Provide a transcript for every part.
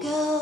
go.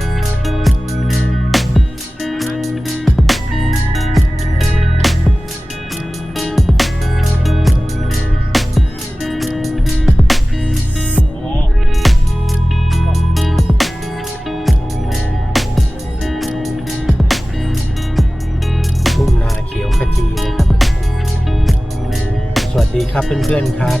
ครับเพื่อนๆครับ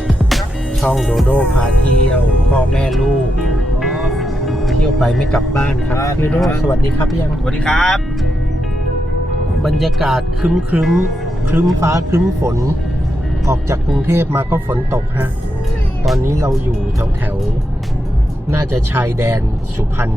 ช่องโดโดพาเที่ยวพ่อแม่ลูก เที่ยวไปไม่กลับบ้านครับครับ พี่โดสวัสดีครับยังสวัสดีครับ บรรยากาศครึ้มครึ้มครึ้มฟ้าครึ้มฝน ออกจากกรุงเทพมาก็ฝนตกฮะตอนนี้เราอยู่แถวแถวๆน่าจะชายแดนสุพรรณ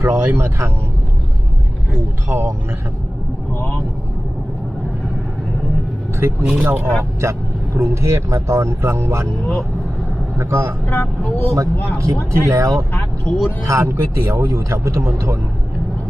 คล้อยมาทางอู่ทองนะครับ อ๋อ คลิปนี้เราออกจากกรุงเทพมาตอนกลางวัน แล้วก็รับรู้เมื่อคลิปที่แล้วขาดทุนทานก๋วยเตี๋ยวอยู่แถวพุทธมณฑล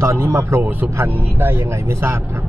ตอนนี้มาโผล่สุพรรณได้ยังไงไม่ทราบครับ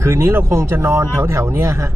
คืนนี้เราคงจะนอนแถวแถวๆเนี้ยฮะ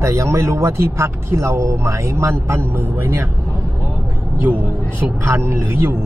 แต่ยังไม่รู้ว่าที่พักที่เราหมายมั่นปั้นมือไว้เนี่ย อยู่สุพรรณหรืออยู่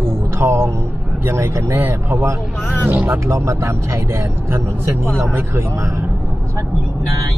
อู่ทองยังไงกันแน่ เพราะว่าลัดเล้อมมาตามชายแดน ถนนเส้นนี้เราไม่เคยมา ชัดอยู่นาย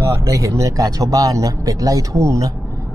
ก็ได้เห็นบรรยากาศชาวบ้านนะเป็ดไล่ทุ่งนะ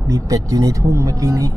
มีเป็ดอยู่ในทุ่งเมื่อกี้นี้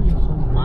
มีคนไป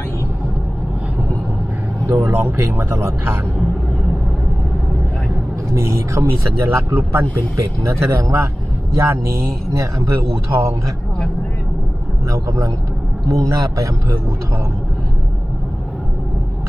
โดร้องเพลงมาตลอดทาง มีเขามีสัญลักษณ์รูปปั้นเป็นเป็ดนะ แสดงว่าย่านนี้เนี่ยอำเภออู่ทองฮะเรากำลังมุ่งหน้าไปอำเภออู่ทอง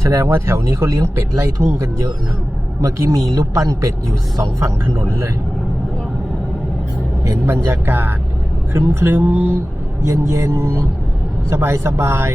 แสดงว่าแถวนี้เขาเลี้ยงเป็ดไล่ทุ่งกันเยอะนะ เมื่อกี้มีรูปปั้นเป็ดอยู่สองฝั่งถนนเลย เห็นบรรยากาศคลึ้มคลึ้มเย็นเย็นสบายสบาย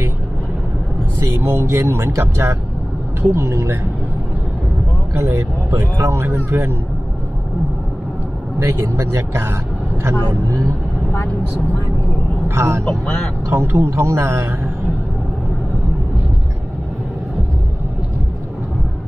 สี่โมงเย็นเหมือนกับจะทุ่มหนึ่งเลย ก็เลยเปิดกล้องให้เพื่อนๆ ได้เห็นบรรยากาศถนนบ้านลุงสมมาตรเลยผ่านตกมากท้องทุ่งท้องนา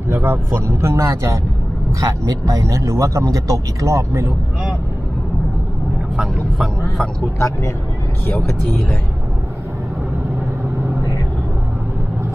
แล้วก็ฝนเพิ่งน่าจะขาดเม็ดไปนะ หรือว่ากำลังจะตกอีกรอบไม่รู้ฝั่งลูกฝั่งฝั่งครูตักเนี่ย เขียวขจีเลย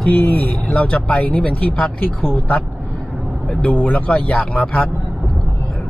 ที่เราจะไปนี่เป็นที่พักที่ครูตักดูแล้วก็อยากมาพัก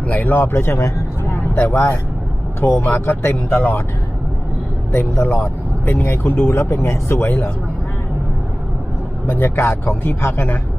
หลายรอบแล้วใช่ไหม แต่ว่าโทรมาก็เต็มตลอด เต็มตลอด เป็นไงคุณดูแล้วเป็นไงสวยเหรอสวยมากบรรยากาศของที่พักอะนะเป็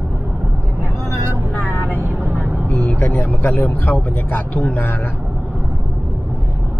นแบบทุ่งนาอะไรประมาณนี้อืมก็เนี่ยมันก็เริ่มเข้าบรรยากาศทุ่งนาแล้ว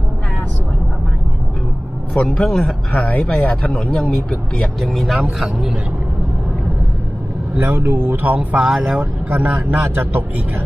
ทุ่งนาสวนประมาณเนี้ยอืมฝนเพิ่งหายไปอะถนนยังมีเปียกๆยังมีน้ำขังอยู่เลย แล้วดูท้องฟ้าแล้วก็น่าน่าจะตกอีกอะ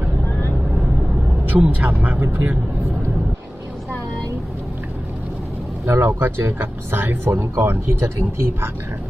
ชุ่มฉ่ำมากเพื่อนๆแล้วเราก็เจอกับสายฝนก่อนที่จะถึงที่พักฮะ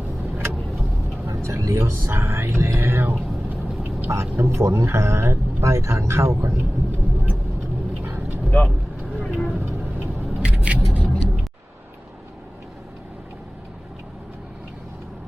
เราจะเลี้ยวซ้ายแล้ว ปาดน้ำฝนหาป้ายทางเข้าก่อนก็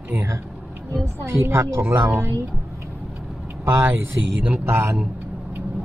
นี่ฮะ ที่พักของเรา ป้ายสีน้ำตาล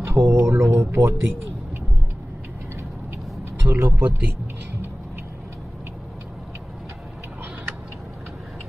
โทโลโปติ โทโลโปติ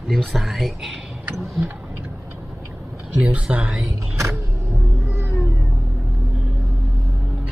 เลี้ยวซ้าย เลี้ยวซ้าย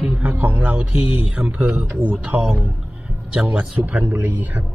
ที่พักของเราที่อำเภออู่ทอง จังหวัดสุพรรณบุรีครับ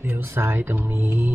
เลี้ยวซ้ายตรงนี้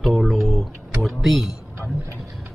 โตโลโปตี้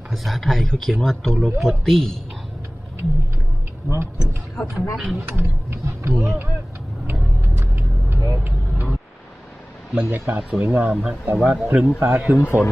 ภาษาไทยเขาเขียนว่าโตโลโปตี้เนาะเข้าทางด้านนี้ก่อนนี่ไงบรรยากาศสวยงามฮะ แต่ว่าครึ้มฟ้าครึ้มฝน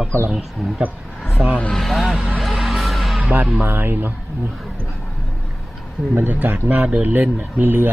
เขากำลังเหมือนกับสร้างบ้านไม้เนาะนี่บรรยากาศน่าเดินเล่นน่ะมีเรือ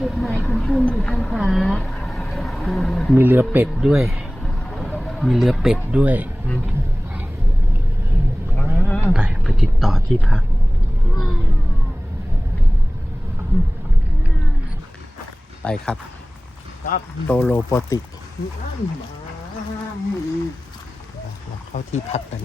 จุดหมายของคุณอยู่ทางขวามีเรือเป็ดด้วย มีเรือเป็ดด้วยไปไปติดต่อที่พักไปครับครับโตโลโปติ เราเข้าที่พักกัน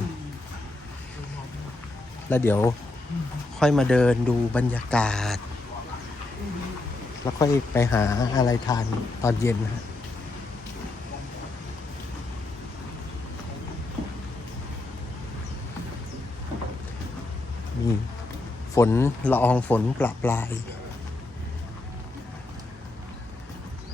แล้วเดี๋ยวค่อยมาเดินดูบรรยากาศ แล้วค่อยไปหาอะไรทานตอนเย็นนะฮะนี่ฝนละอองฝนประปราย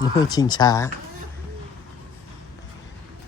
นี่ชิงช้า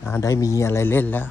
อ่าได้มีอะไรเล่นแล้ว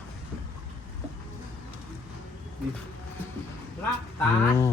ละตาอืม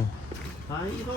ไอ้โล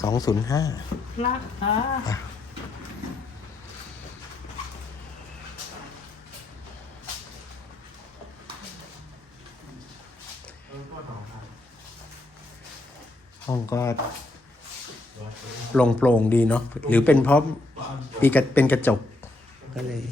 สองศูนย์ห้าละตาห้องก็ โปร่งโปร่งๆดีเนาะหรือเป็นเพราะปีกระเป็นกระจกก็เลย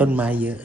ต้นไม้เยอะ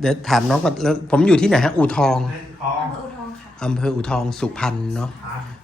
เดี๋ยวถามน้องก่อนแล้วผมอยู่ที่ไหนฮะอูทองทองอุทองค่ะอำเภออูทองสุพรรณเนาะ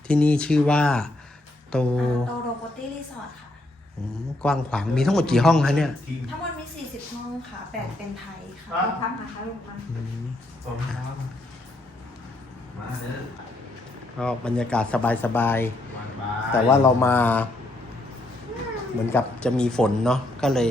ที่นี่ชื่อว่า โตโตโรโปตี้รีสอร์ทค่ะอืมกว้างขวางมีทั้งหมดกี่ห้องคะเนี่ยทั้งหมดมี40ห้องค่ะแปดเป็นไทยค่ะพักนะคะลูกมาสองครับมาเด้อก็บรรยากาศสบายวันบายๆ แต่ว่าเรามา เหมือนกับจะมีฝนเนาะก็เลย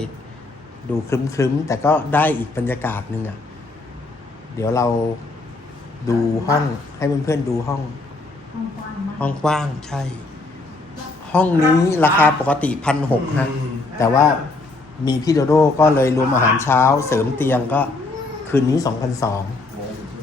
ดูครึ้มๆ แต่ก็ได้อีกบรรยากาศหนึ่งอะ่ะ เดี๋ยวเราดูห้องให้เพื่อนๆดูห้องห้องกว้างมากห้องกว้างใช่ ห้องนี้ราคาปกติพันหกฮะ แต่ว่ามีพี่โดโดก็เลยรวมอาหารเช้า เสริมเตียงก็คืนนี้สองพันสอง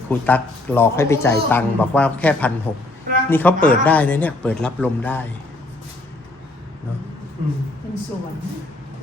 ครูตักหลอกให้ไปจ่ายตังค์บอกว่าแค่พันหก นี่เขาเปิดได้นะเนี่ย เปิดรับลมได้เนาะเป็นสวน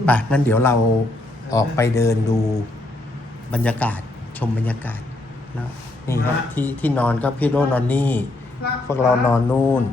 ป่ะงั้นเดี๋ยวเราออกไปเดินดูบรรยากาศชมบรรยากาศแล้วนี่ครับที่ที่นอนก็พี่โดนอนนี่ พวกเรานอนนู่น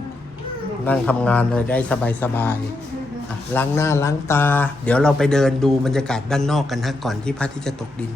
นั่งทำงานเลยได้สบายๆอะล้างหน้าล้างตา เดี๋ยวเราไปเดินดูบรรยากาศด้านนอกกันฮะก่อนที่พระอาทิตย์จะตกดิน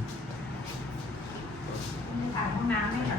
มีถ่ายห้องน้ำไหมคะ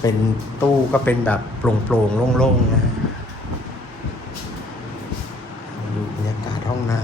เป็นตู้ก็เป็นแบบโปร่งๆโล่งๆนะฮะดูบรรยากาศห้องน้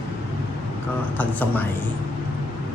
ำก็ทันสมัย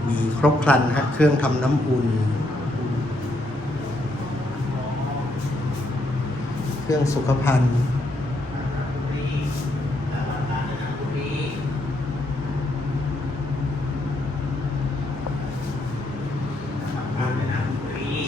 มีครบครันฮะเครื่องทำน้ำอุ่น เครื่องสุขภัณฑ์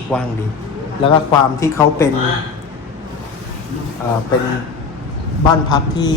กว้างดี แล้วก็ความที่เขาเป็นเอ่อเป็นบ้านพักที่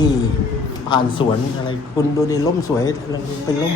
ผ่านสวนอะไร คุณดูดิร่มสวยลองเป็นร่ม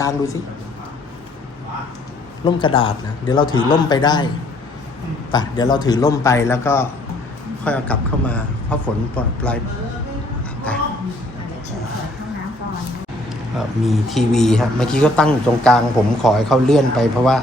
กลางดูสิร่มกระดาษนะเดี๋ยวเราถือร่มไปได้ไปะเดี๋ยวเราถือร่มไปแล้วก็ค่อยเอากลับเข้ามาเพราะฝนปล่อยปลายไปมีทีวีฮะเมื่อกี้ก็ตั้งอยู่ตรงกลาง ผมขอให้เขาเลื่อนไปเพราะว่า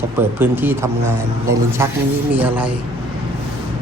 จะเปิดพื้นที่ทำงานในลิ้นชักนี้มีอะไร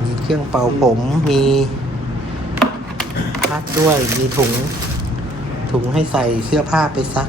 มีเครื่องเป่าผม มีพัดด้วย มีถุง ถุงให้ใส่เสื้อผ้าไปซัก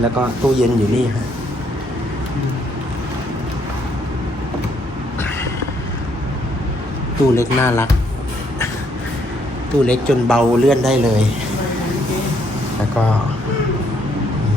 แล้วก็ตู้เย็นอยู่นี่ฮะตู้เล็กน่ารัก ตู้เล็กจนเบาเลื่อนได้เลย แล้วก็มี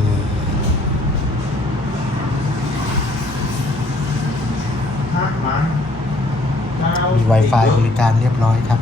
พักมาเก้า มี Wi-Fi บริการเรียบร้อยครับ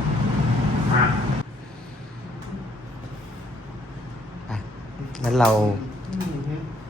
งั้นเรา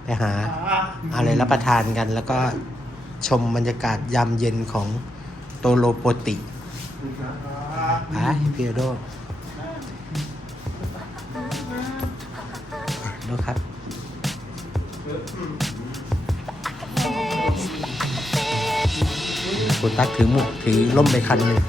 ไปหาอะไรรับประทานกัน แล้วก็ชมบรรยากาศยามเย็นของโตโลโปติไปเพียโดดูครับ คุณตักถือหมุกถือล่มไปคันหนึ่ง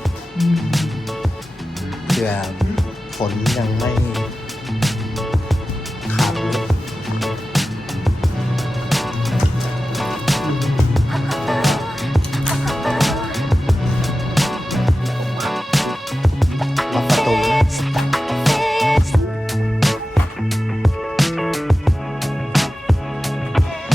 เผื่อฝนยังไม่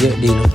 เยอะดีเนอะ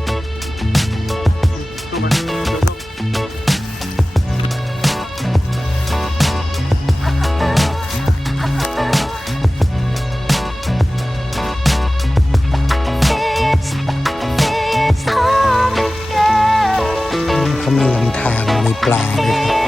เขามีลำธารมีปลาด้วยครับ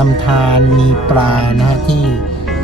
ลำธารมีปลานะฮะที่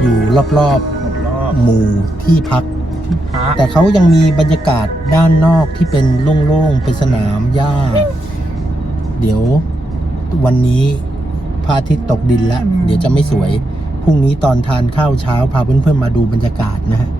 อยู่รอบรอบๆหมู่ที่พักๆพระแต่เขายังมีบรรยากาศด้านนอกที่เป็นโล่งๆ เป็นสนามหญ้า เดี๋ยววันนี้พระอาทิตย์ตกดินแล้ว เดี๋ยวจะไม่สวย พรุ่งนี้ตอนทานข้าวเช้า พาเพื่อนๆมาดูบรรยากาศนะฮะ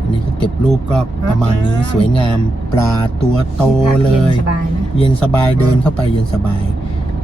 อันนี้ก็เก็บรูปก็ประมาณนี้สวยงามปลาตัวโตเลยสบายนะ เย็นสบายเดินเข้าไปเย็นสบาย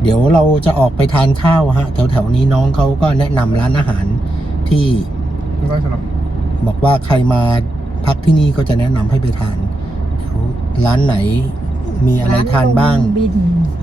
เดี๋ยวเราจะออกไปทานข้าวฮะ แถวๆนี้น้องเขาก็แนะนำร้านอาหารที่ไม่ค่อยสนุกบอกว่าใครมาพักที่นี่ก็จะแนะนำให้ไปทานเดี๋ยวร้านไหนมีอะไรทานบ้างร้ลุบิน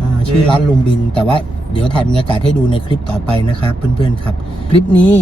อ่าชื่อร้านลุงบิน แต่ว่าเดี๋ยวถ่ายบรรยากาศให้ดูในคลิปต่อไปนะครับเพื่อนๆครับ คลิปนี้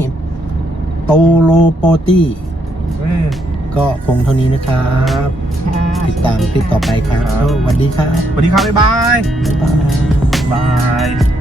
โตโลโปตี้เว้ย ก็คงเท่านี้นะครับ ค่ะ ติดตามคลิปต่อไปครับครับก็สวัสดีครับสวัสดีครับบ๊ายบาย บ๊ายบาย บาย